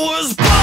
Was born.